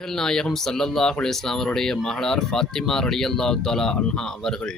நபிகள் நாயகம் ஸல்லல்லாஹு இஸ்லாமருடைய அவருடைய மகளார் ஃபாத்திமா ரலியல்லா தாலா அன்ஹா அவர்கள்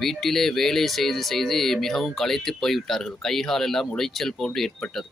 வீட்டிலே வேலை செய்து செய்து மிகவும் களைத்து போய்விட்டார்கள். கைகால் எல்லாம் உளைச்சல் போன்று ஏற்பட்டது.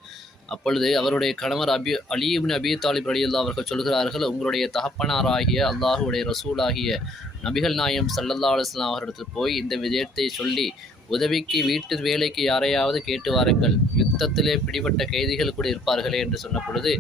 அப்பொழுது அவருடைய கணவர் அபி அலி அபி தாலிப் ரலியல்லாஹு அவர்கள் சொல்கிறார்கள் உங்களுடைய தகப்பனாராகிய அல்லாஹுடைய ரசூலாகிய நபிகள் நாயகம் சல்லல்லா அலுவலாம் வஸல்லம் அவரிடத்தில் போய் இந்த விஜயத்தை சொல்லி உதவிக்கு வீட்டு வேலைக்கு யாரையாவது கேட்டு வாருங்கள். யுத்தத்திலே பிடிபட்ட கைதிகள் கூட இருப்பார்களே என்று சொன்ன பொழுது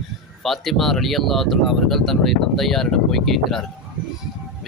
ஃபாத்திமா ரலியல்லாஹு அவர்கள் தன்னுடைய தந்தையாரிடம் போய் கேட்கிறார்கள்.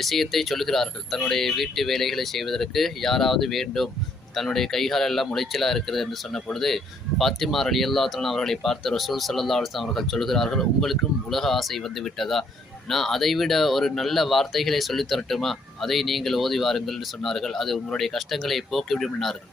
விஷயத்தை சொல்கிறார்கள். தன்னுடைய வீட்டு வேலைகளை செய்வதற்கு யாராவது வேண்டும். தன்னுடைய கைகால் எல்லாம் உளைச்சலாக இருக்கிறது என்று சொன்ன பொழுது ஃபாத்திமா ரலியல்லாஹு அவர்களை பார்த்த ரசூல் சல்லா அலைஹி அவர்கள் சொல்கிறார்கள் உங்களுக்கும் உலக ஆசை வந்து விட்டதா? நான் அதைவிட ஒரு நல்ல வார்த்தைகளை சொல்லித் தரட்டுமா? அதை நீங்கள் ஓதி வாருங்கள் என்று சொன்னார்கள். அது உங்களுடைய கஷ்டங்களை போக்கிவிடும் என்றார்கள்.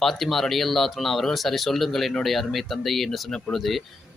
ஃபாத்திமா ரலியல்லாத்லா அவர்கள் சரி சொல்லுங்கள் என்னுடைய அருமை தந்தையே என்று சொன்ன பொழுது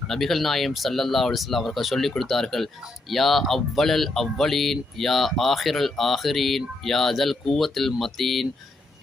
நபிகள் நாயம் சல்லல்லா அலுவலாம் அவர்கள் சொல்லிக் கொடுத்தார்கள் யா அவ்வளல் அவ்வளீன் யா ஆஹிரல் ஆஹிரீன் யா அதல் கூவத்தில் மத்தீன்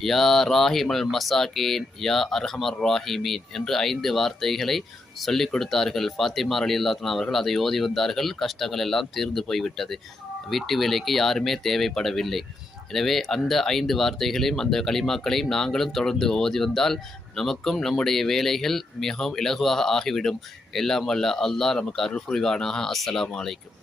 யா ராஹிமல் மசாக்கீன் யா அர்ஹமர் ராஹிமீன் என்று ஐந்து வார்த்தைகளை சொல்லிக் கொடுத்தார்கள். ஃபாத்திமா அலி அவர்கள் அதை ஓதி வந்தார்கள். கஷ்டங்கள் எல்லாம் தீர்ந்து போய்விட்டது. வீட்டு வேலைக்கு யாருமே தேவைப்படவில்லை. எனவே அந்த ஐந்து வார்த்தைகளையும் அந்த களிமாக்களையும் நாங்களும் தொடர்ந்து ஓதி வந்தால் நமக்கும் நம்முடைய வேலைகள் மிகவும் இலகுவாக ஆகிவிடும். எல்லாம் வல்ல அல்லாஹ் நமக்கு அருள் புரிவானாக. அஸ்ஸலாமு அலைக்கும்.